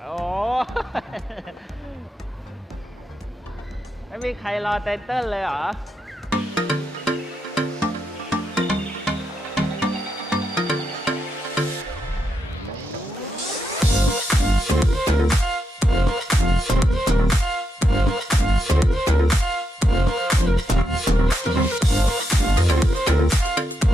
โอ้ไม่มีใครรอเตนเต้นเลยเหรอ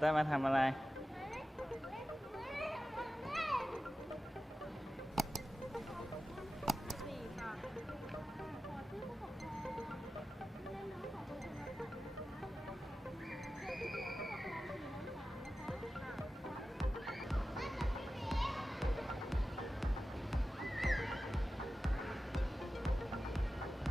เนี่ยเต้ยมาทำอะไร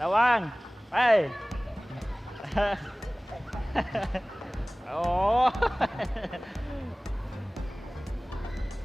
ระวัง ไปโอ้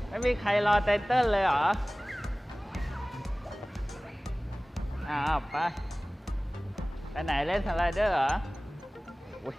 ไม่มีใครรอไตเติ้ลเลยเหรอ อ้าวไป ไปไหนเล่นสไลเดอร์เหรออุ๊ย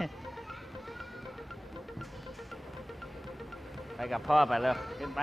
ไปกับพ่อไปเลยขึ้นไป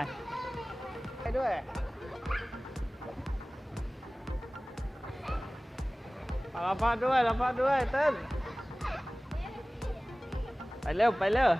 ไปด้วยเราพ่อด้วยเราพ่อด้วยเต้นไป เร็ว ไปเร็ว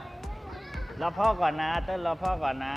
รอพ่อก่อนนะ เต้นรอพ่อก่อนนะ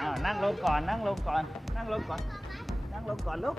อ้าวนั่งลงก่อน นั่งลงก่อน นั่งลงก่อน นั่งลงก่อนลูก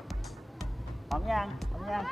หอมยังหอมยัง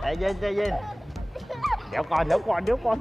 ใจเย็นใจเย็น เดี๋ยวก่อนเดี๋ยวก่อนเดี๋ยวก่อน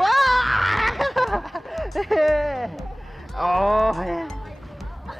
โอ้ย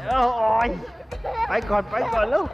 โอ้ยไปก่อนไปก่อนลูก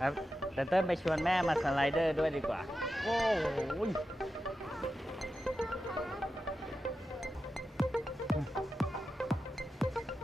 ครับ แต่เต้นไปชวนแม่มาสไลเดอร์ด้วยดีกว่า โอ้โหย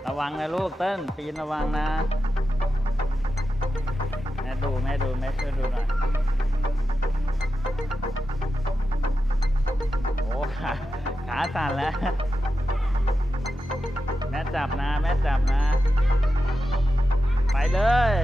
ระวังนะลูกเต้นปีนระวังนะ แม่ดูแม่ดูแม่ช่วยดูหน่อย โอ้ขาขาสั่นแล้ว แม่จับนะ แม่จับนะ ไปเลย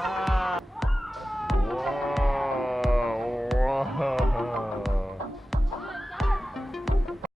โอ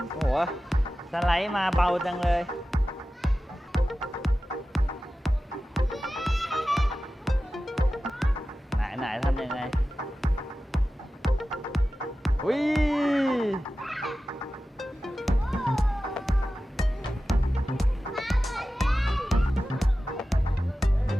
้โห สไลด์มาเบาจังเลย ไหนไหนทำยังไงอุ้ย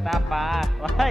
ตาปลาว้ายไม่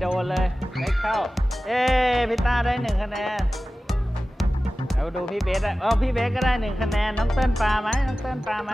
โดนเลยไม่เข้า เอ้พี่ต้าได้หนึ่งคะแนนเอาดูพี่เบสได้อ๋อพี่เบสก็ได้หนึ่งคะแนน น้องเต้นปลาไหมน้องเต้นปลาไหม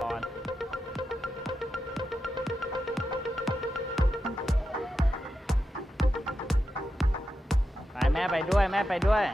ก่อนไปแม่ไปด้วยแม่ไปด้วย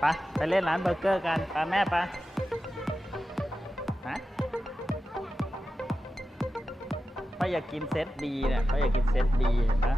ไปไปเล่นร้านเบอร์เกอร์กันไปแม่ไปฮะพ่ออยากกินเซตบีเนี่ยพ่ออยากกินเซตบีนะ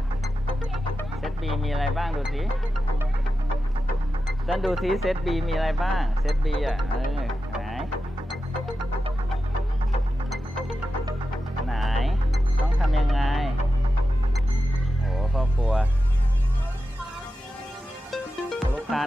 เซตบีมีอะไรบ้างดูสิจันดูสิเซตบีมีอะไรบ้าง เซตบีอะเออ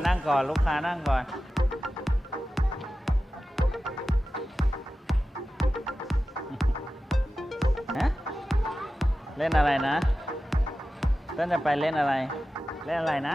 นั่งก่อน ลูกค้านั่งก่อน ฮะ เล่นอะไรนะเล่นจะไปเล่นอะไร เล่นอะไรนะ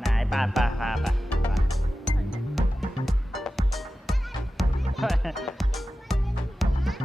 ไหนป่าป่าพาป่า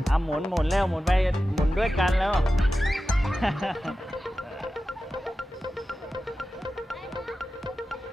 เอาหมุนหมุนเร็วหมุนไปหมุนด้วยกันแล้ว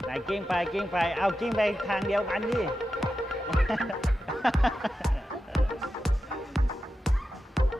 ไหนกิ้งไปกิ้งไป เอากิ้งไปทางเดียวกันดิ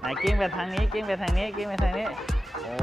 ไหนกิ้งไปทางนี้กิ้งไปทางนี้กิ้งไปทางนี้ โอ้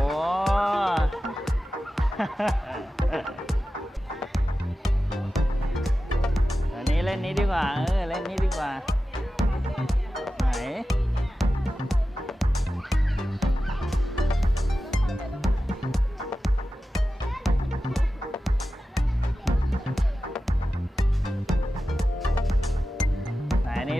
อันนี้เล่นนี้ดีกว่า เออ เล่นนี้ดีกว่า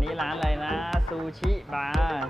นี่ร้านอะไรนะ ซูชิบาร์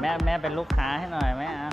แม่แม่เป็นลูกค้าให้หน่อยไหมอะ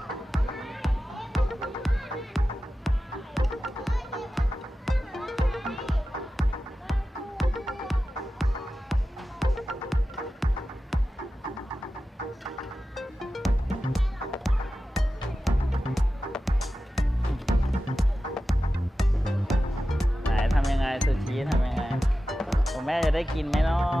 กินไหมเนาะ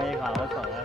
มีขอผสมแล้ว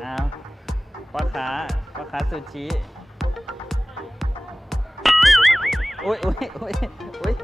เอาพ่อค้าพ่อค้าซูชิ อุ้ยอุ้ยอุ้ยอุ้ย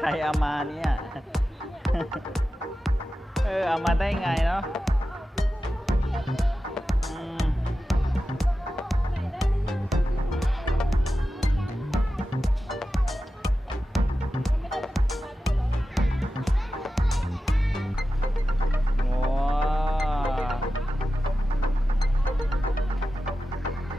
ใครเอามาเนี่ย เออเอามาได้ไงเนาะ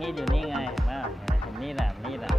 มีดอยู่นี่ไงเห็นไหมเห็นนี่แหละมีดอะ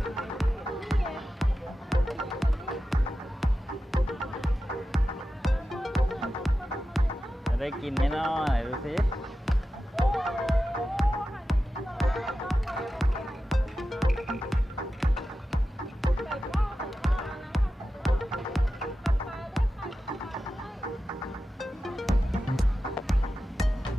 จะได้กินไหมน้อยดูสิ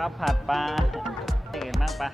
ข้าวผัดปลาอย่างอื่นบ้างปะ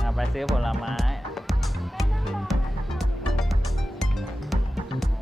เอาไปซื้อผลไม้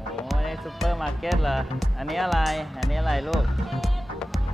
โอ้ยซุปเปอร์มาร์เก็ตเหรอ อันนี้อะไร อันนี้อะไรลูก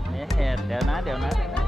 อันนี่เห็ด เดี๋ยวนะ เดี๋ยวนะเดี๋ยวนะ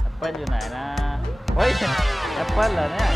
แอปเปิลอยู่ไหนนะเฮ้ยแอปเปิลเหรอเนี่ย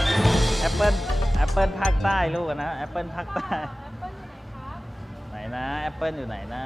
แอปเปิลแอปเปิลภาคใต้ลูกอะนะแอปเปิลภาคใต้ ไหนนะแอปเปิลอยู่ไหนนะ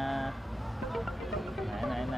ไหนไหนไหน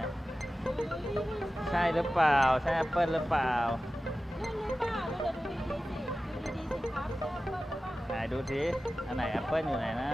ใช่หรือเปล่าใช่แอปเปิลหรือเปล่าไหนดูทีอันไหนแอปเปิลอยู่ไหนนะ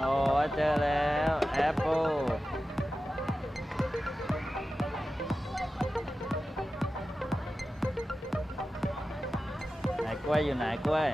โอ้เจอแล้วแอปเปิลไหนกล้วยอยู่ไหนกล้วย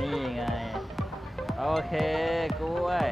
นี่ไง โอเคกล้วย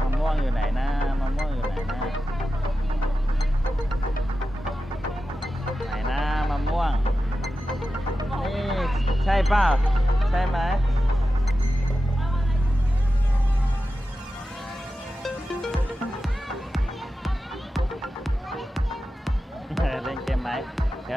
มะม่วงอยู่ไหนนะมะม่วงอยู่ไหนนะไหนนะมะม่วง นี่ ใช่เปล่า ใช่ไหม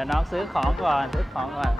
ดี๋ยวน้องซื้อของก่อนซื้อของก่อน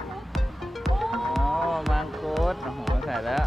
โอ้มังคุดโอ้โหใส่แล้ว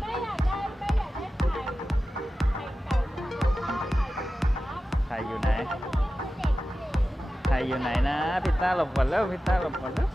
ไม่อยากได้ไม่อยากได้ไข่ไข่ไก่ไข่ไก่ครอยู่ไหนไข่อยู่ไหนนะพิต้าหลบก่อนแล้วพิตต้าหลบก่อนแล้ว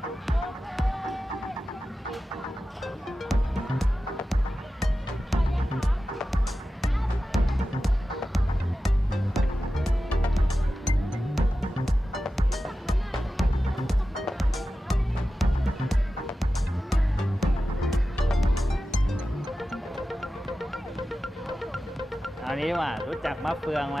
นี้ว่ะรู้จักมะเฟืองไหม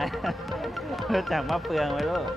รู้จักมะเฟืองไหมลูก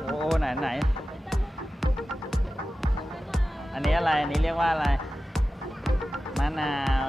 โอ้โหไหนไหน อันนี้อะไรอันนี้เรียกว่าอะไรมะนาว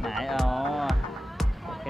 ไหนอ๋อโอเค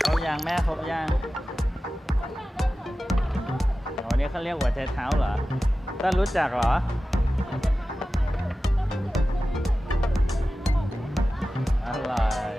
ครบยังแม่ครบยังอ๋อนี่เขาเรียกหัวใจเท้าเหรอต้นรู้จักเหรออร่อย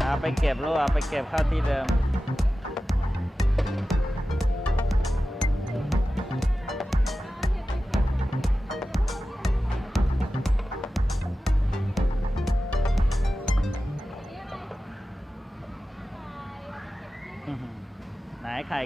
เอาไปเก็บลูกเอาไปเก็บเข้าที่เดิม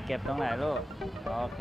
เก็บตรงไหนลูก โอเค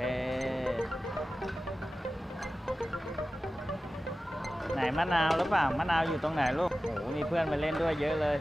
ไหนมะนาวหรือเปล่ามะนาวอยู่ตรงไหนลูกโอ้โหมีเพื่อนมาเล่นด้วยเยอะเลย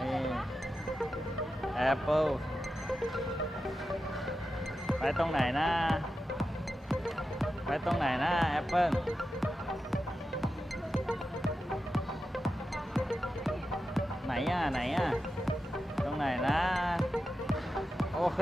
นี่แอปเปิลไปตรงไหนนะไปตรงไหนนะแอปเปิลไหนอะไหนอะตรงไหนนะ โอเค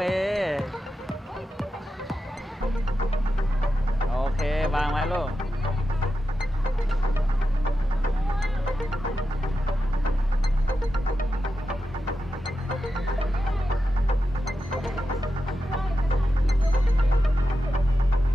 โอเค วางไว้ลูก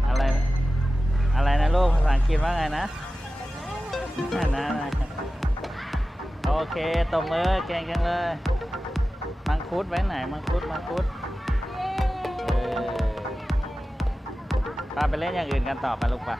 อะไร อะไรนะลูก ภาษาอังกฤษว่าไงนะนะนะโอเคตบมือเก่งจังเลย มังคุดไว้ไหน มังคุด มังคุด ป้าไปเล่นอย่างอื่นกันต่อไปลูกป่ะ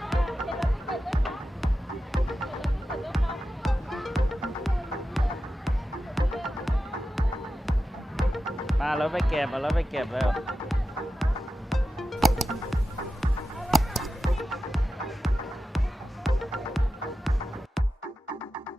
ป้ารถไปเก็บเอารถไปเก็บเร็ว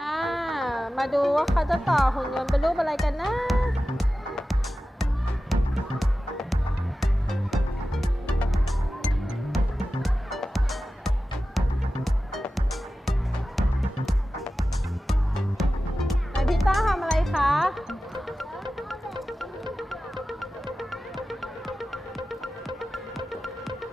อ่ามาดูว่าเขาจะต่อหุ่นยนต์เป็นรูปอะไรกันนะ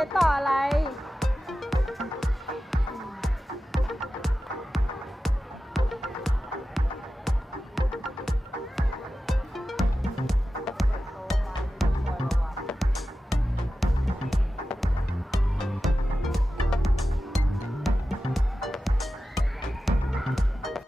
แล้วไหนพี่เบสต่ออะไร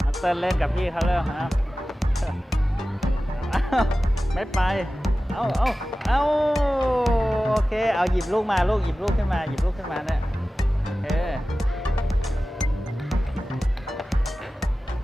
น้องเติ้ลเล่นกับพี่เขาเร็วครับ ไม่ไป เอาเอาเอา โอเค เอาหยิบลูกมาลูกหยิบลูกขึ้นมา หยิบลูกขึ้นมาเนี่ยเออ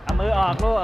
เอามือออกลูก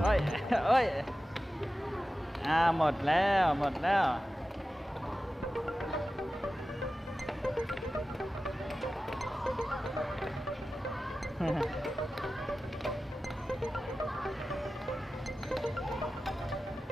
โอ้ยโอ้ยอ่าหมดแล้วหมดแล้ว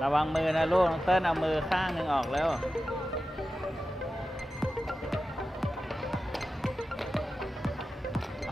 ระวังมือนะลูกน้องเติ้ลเอามือข้างหนึ่งออกแล้ว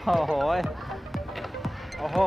โอ้โห โอ้โห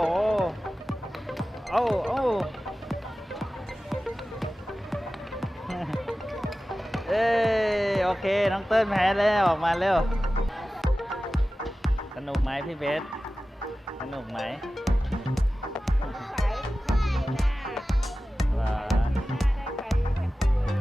โอ้โอ้เอ้ยโอเค น้องเติ้ลแพ้แล้วออกมาเร็ว สนุกไหมพี่เบส สนุกไหม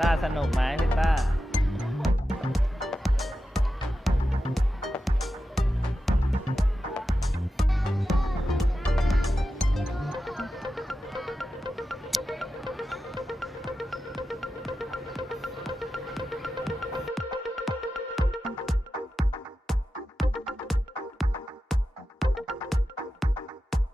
ต้าสนุกไหมพี่ต้า